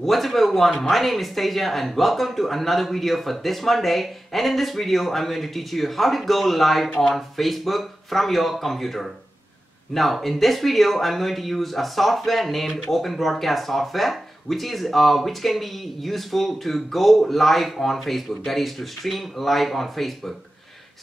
What's up everyone, my name is Teja and welcome to another video for this Monday and in this video I'm going to teach you how to go live on Facebook from your computer. Now in this video I'm going to use a software named Open Broadcast Software which is uh, which can be useful to go live on Facebook that is to stream live on Facebook.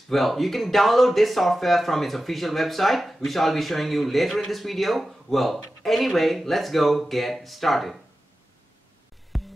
Well, you can download this software from its official website which I'll be showing you later in this video. Well, anyway, let's go get started.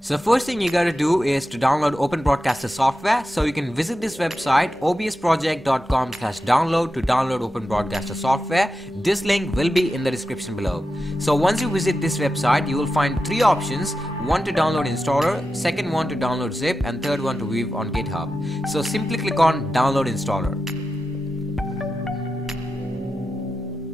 So first thing you gotta do is to download Open Broadcaster software. So you can visit this website obsproject.com slash download to download Open Broadcaster software. This link will be in the description below. So once you visit this website, you will find three options. One to download installer, second one to download zip, and third one to view on GitHub. So simply click on download installer.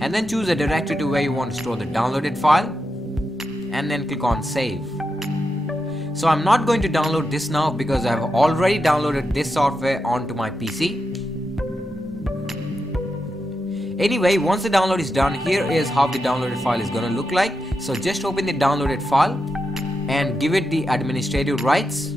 And then choose a directory to where you want to store the downloaded file and then click on save. So I'm not going to download this now because I've already downloaded this software onto my PC. Anyway, once the download is done, here is how the downloaded file is going to look like. So just open the downloaded file and give it the administrative rights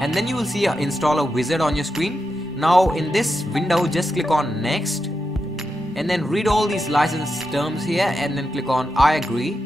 and then you will see a installer wizard on your screen. Now in this window just click on next and then read all these license terms here and then click on I agree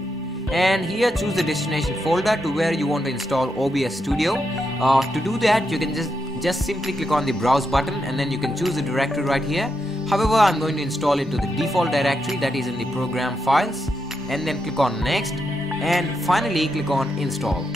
and here choose the destination folder to where you want to install OBS Studio. Uh, to do that you can just just simply click on the browse button and then you can choose the directory right here. However, I'm going to install it to the default directory that is in the program files and then click on next and finally click on install.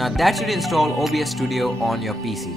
Now that should install OBS Studio on your PC.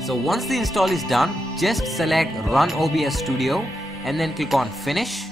So once the install is done, just select Run OBS Studio and then click on Finish.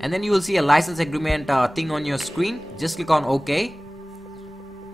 And then you will see a license agreement uh, thing on your screen. Just click on OK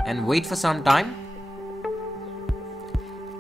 and wait for some time.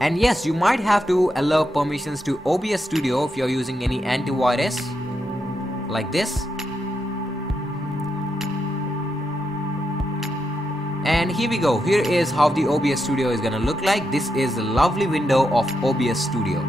And yes, you might have to allow permissions to OBS Studio if you're using any antivirus like this. And here we go. Here is how the OBS Studio is gonna look like. This is the lovely window of OBS Studio.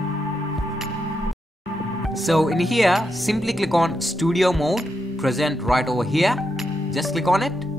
So in here, simply click on Studio Mode, present right over here. Just click on it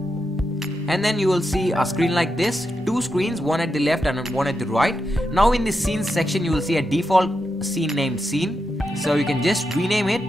and then you will see a screen like this. Two screens one at the left and one at the right. Now in the scenes section you will see a default scene named scene. So you can just rename it.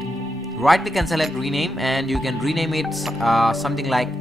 Right click and select rename and you can rename it uh, something like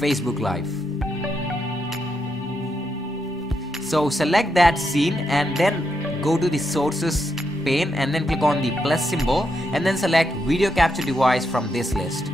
Facebook Live. So select that scene and then go to the sources pane and then click on the plus symbol and then select video capture device from this list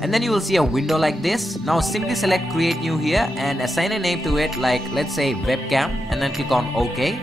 and then you will see a window like this. Now simply select create new here and assign a name to it like let's say webcam and then click on ok.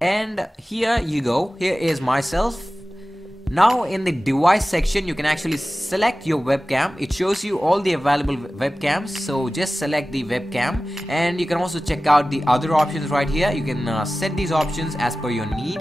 And here you go. Here is myself now in the device section you can actually select your webcam. It shows you all the available webcams. So just select the webcam and you can also check out the other options right here. You can uh, set these options as per your need.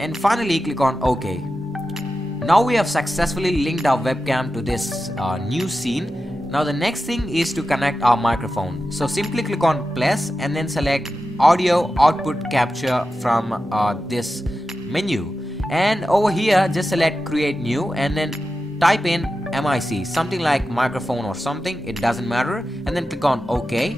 And finally click on OK. Now we have successfully linked our webcam to this uh, new scene. Now the next thing is to connect our microphone. So simply click on plus and then select audio output capture from uh, this menu. And over here just select create new and then type in MIC something like microphone or something it doesn't matter and then click on OK.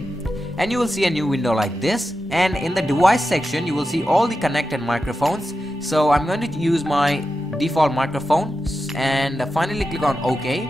And you will see a new window like this. And in the device section you will see all the connected microphones. So I'm going to use my default microphone and finally click on OK.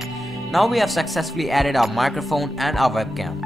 Now we have successfully added our microphone and our webcam.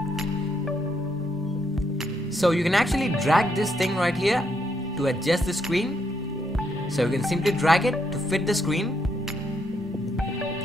So you can actually drag this thing right here to adjust the screen so you can simply drag it to fit the screen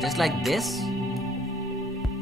just like this.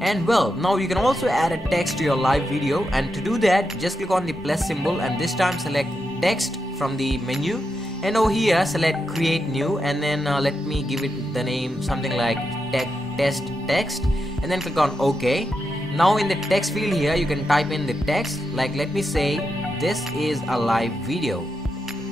And well now you can also add a text to your live video and to do that just click on the plus symbol and this time select text from the menu. And over here select create new and then uh, let me give it the name something like test text. And then click on ok. Now in the text field here you can type in the text like let me say this is a live video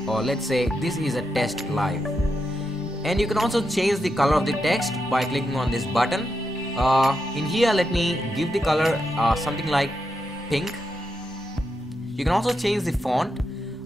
or let's say this is a test live. And you can also change the color of the text by clicking on this button. Uh, in here let me give the color uh, something like pink. You can also change the font.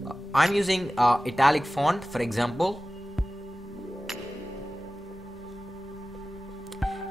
Uh, I'm using uh, italic font for example.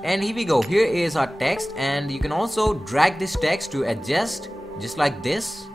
And here we go. Here is our text. And you can also drag this text to adjust just like this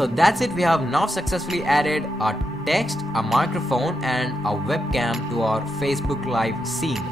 so that's it. We have now successfully added our text a microphone and a webcam to our Facebook live scene.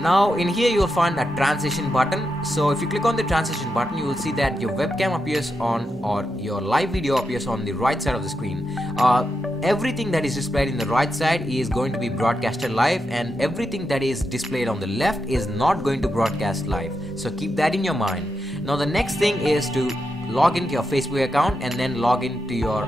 Now in here you will find a transition button. So if you click on the transition button you will see that your webcam appears on or your live video appears on the right side of the screen. Uh, everything that is displayed in the right side is going to be broadcasted live and everything that is displayed on the left is not going to broadcast live. So keep that in your mind. Now the next thing is to log into your facebook account and then log into your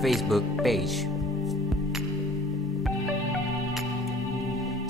facebook page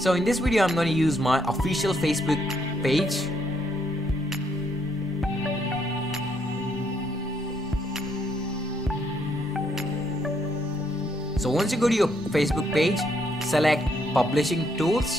so in this video i'm going to use my official facebook page So once you go to your Facebook page, select publishing tools.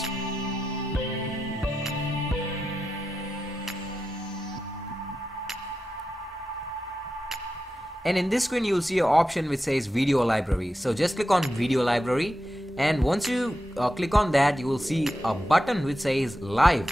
And in this screen, you'll see an option which says video library. So just click on video library. And once you uh, click on that, you will see a button which says live.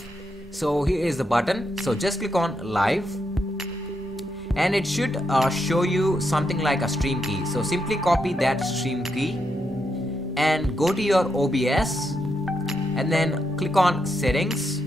So here is the button. So just click on live and it should uh, show you something like a stream key so simply copy that stream key and go to your OBS and then click on settings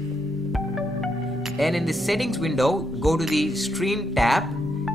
and in the settings window go to the stream tab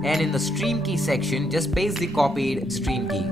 and in the stream key section just paste the copied stream key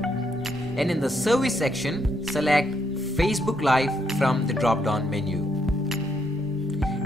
and in the service section select Facebook Live from the drop down menu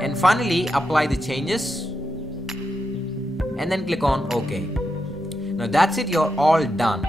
and finally apply the changes and then click on OK. Now that's it, you're all done.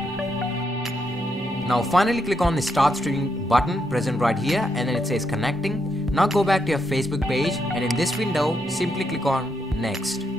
Now finally click on the start streaming button present right here and then it says connecting. Now go back to your Facebook page and in this window simply click on next.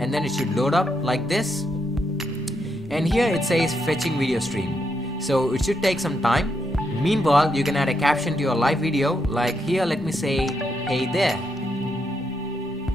And then it should load up like this. And here it says fetching video stream. So it should take some time. Meanwhile, you can add a caption to your live video like here let me say hey there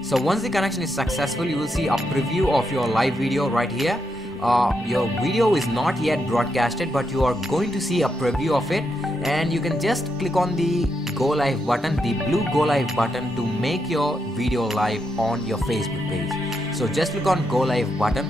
so once the connection is successful, you will see a preview of your live video right here. Uh, your video is not yet broadcasted, but you are going to see a preview of it. And you can just click on the go live button, the blue go live button to make your video live on your Facebook page. So just click on go live button.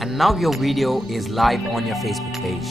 And now your video is live on your Facebook page.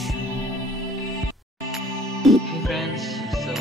Hey friends, so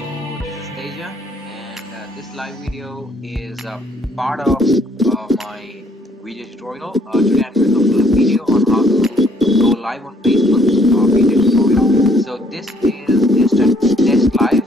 this is Teja and uh, this live video is a part of uh, my video tutorial. Uh, today I'm going to do a video on how to go live on Facebook uh, video tutorial. So this is a test live.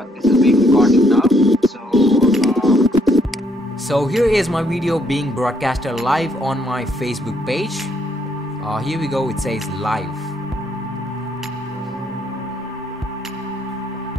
Uh, this is being recorded now. So uh, so here is my video being broadcasted live on my Facebook page. Uh, here we go. It says live.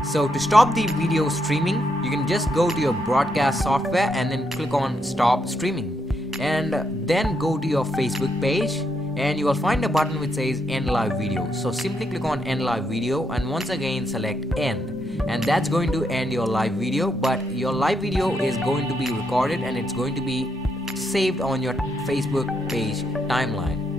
So to stop the video streaming, you can just go to your broadcast software and then click on stop streaming. And then go to your Facebook page and you will find a button which says end live video. So simply click on end live video and once again select end. And that's going to end your live video, but your live video is going to be recorded and it's going to be saved on your Facebook page timeline.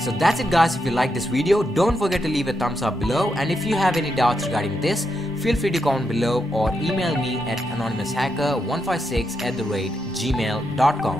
So that's it guys if you like this video don't forget to leave a thumbs up below and if you have any doubts regarding this feel free to comment below or email me at anonymoushacker156 at the rate gmail.com.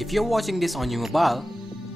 If you're watching this on your mobile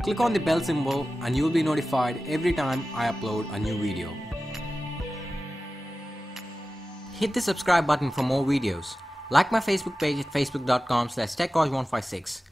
click on the bell symbol and you'll be notified every time I upload a new video. Hit the subscribe button for more videos. Like my Facebook page at facebook.com slash techraj156.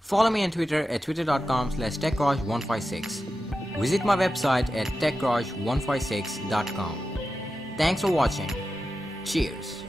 Follow me on Twitter at twitter.com slash techraj156. Visit my website at techraj156.com. Thanks for watching. Cheers.